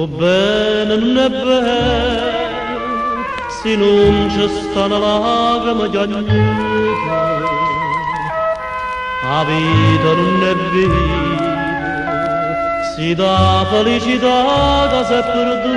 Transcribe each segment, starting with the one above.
وبين النبات سنوم شستان لاغ مجنيك عبيد النبي سيدا فلشدا غزبردو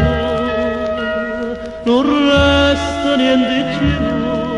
نور رستن يندكيو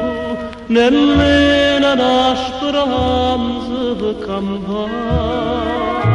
نمنا ناشترام زبكم بار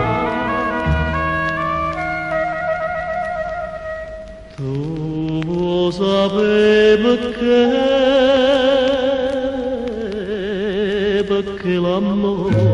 Tu sapemet che perché l'amore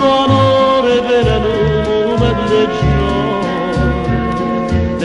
d'onore per nome di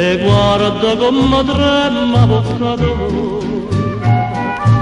e guarda come trema boccatore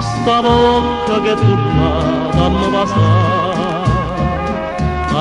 sta bocca che tu mamma basta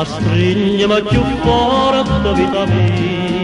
a stringermi più forte vita mia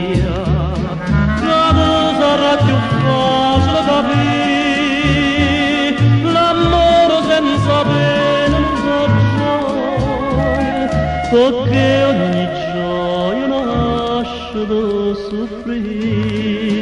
Perché ogni gioia nasce da soffrire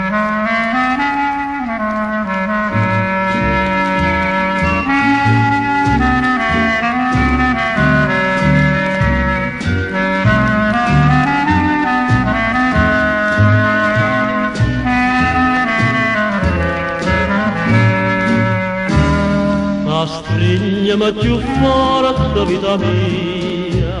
Rastrigna più forte vita mia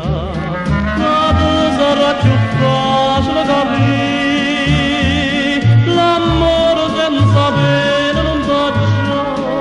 Ad sarà più facile capire L'amore senza pena non dà gioia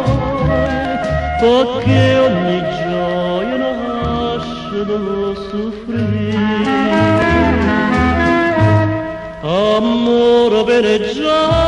Perché ogni gioia nasce dallo soffrire Amore per gioia